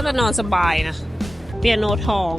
น่าจะนอนสบายนะ เปียโนทอง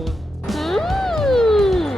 อืม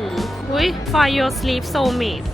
อุ้ย For your sleep soulmate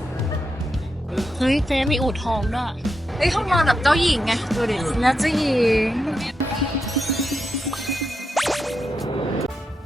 เฮ้ยเฟมีอูดทองด้วยเฮ้ยห้องนอนแบบเจ้าหญิงไงดูดิแล้วเจ้าหญิง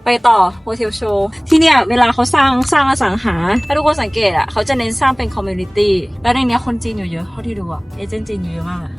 ไปต่อโฮเทลโชว์ที่เนี่ยเวลาเขาสร้างสร้างอสังหา ถ้าทุกคนสังเกตอะเขาจะเน้นสร้างเป็นคอมมูนิตี้ แล้วในเนี้ยคนจีนอยู่เยอะเท่าที่ดูอะ เอเจนต์จีนอยู่เยอะมากอะ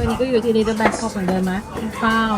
วันนี้ก็อยู่ที่นี่จะแบงคอกเหมือนเดิมไหมข้าว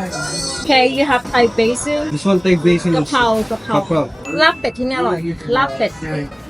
Okay you have Thai basil This one take base in กะเพรากะเพรา Kapra. ลาบเป็ดที่นี่อร่อย ลาบเป็ด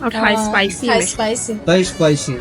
เอาไทยสไปซี่ไทไหยมสไปซี่ Thai spicy.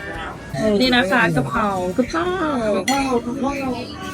นี่นะคะกะเพรากะเพรา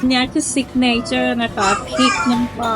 เนี่ยคือซิกเนเจอร์นะคะพริกน้ำปลา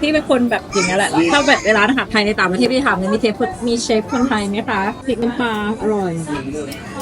พี่เป็นคนแบบอย่างนี้ยแหละ ถ้าแบบเวลาอาหารไทยในต่างประเทศพี่ถามเลยมีเชฟมีเชฟคนไทยไหมคะพริกน้ำปลาอร่อย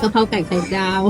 กะเพราไก่ไข่ดาว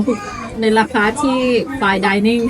ในราคาที่ฟายดิเนิ่ง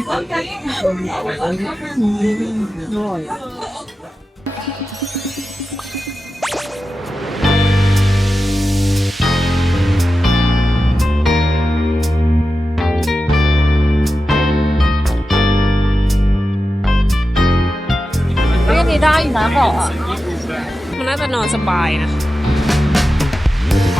อร่อย ได้อยู่นะบอกอะมันน่าจะนอนสบายนะ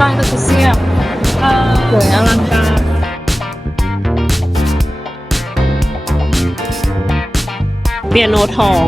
ตั้งตะกุเซียมสวยอลังการเปียโนทอง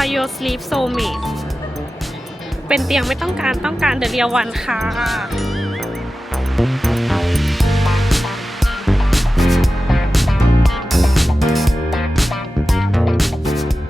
อุ้ย For your sleep soulmate เป็นเตียงไม่ต้องการต้องการเดเรียวันค่ะ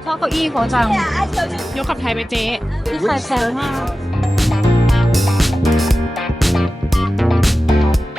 ชอบเก้าอี้เขาจัง ยกกับไทยไปเจ๊ที่ใครแพงมาก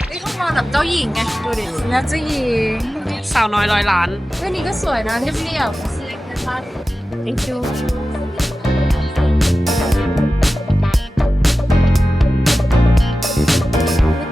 เฮ้ยห้องนอนแบบเจ้าหญิงไง ดูดิแล้วเจ้าหญิงสาวน้อยร้อยล้านเฮ้ยนี่ก็สวยนะเรียบเรียบ thank you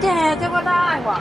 แกเจ้าก็ได้ว่ะ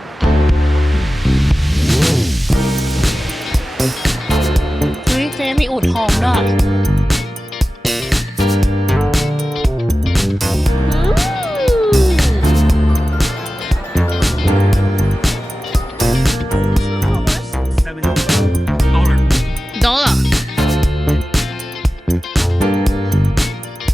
เฮ้ยเฟมีอูดทองด้วย